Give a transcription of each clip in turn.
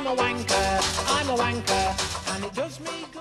I'm a wanker, I'm a wanker, and it does me good.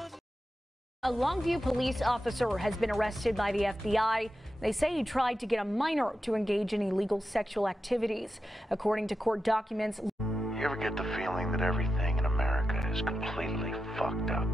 A Longview police officer has been arrested by the FBI. They say he tried to get a minor to engage in illegal sexual activities. According to court documents, You ever get the feeling that everything in America is completely fucked up?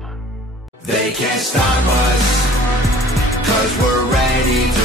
They can't stop us, cause we're ready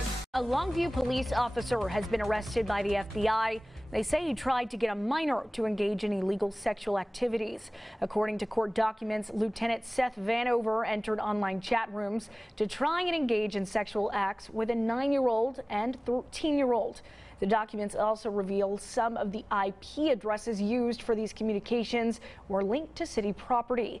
a Longview police officer has been arrested by the FBI. They say he tried to get a minor to engage in illegal sexual activities. According to court documents, Lieutenant Seth Vanover entered online chat rooms to try and engage in sexual acts with a nine-year-old and 13-year-old. The documents also reveal some of the IP addresses used for these communications were linked to city property.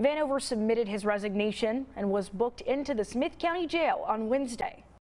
Vanover submitted his resignation and was booked into the Smith County Jail on Wednesday.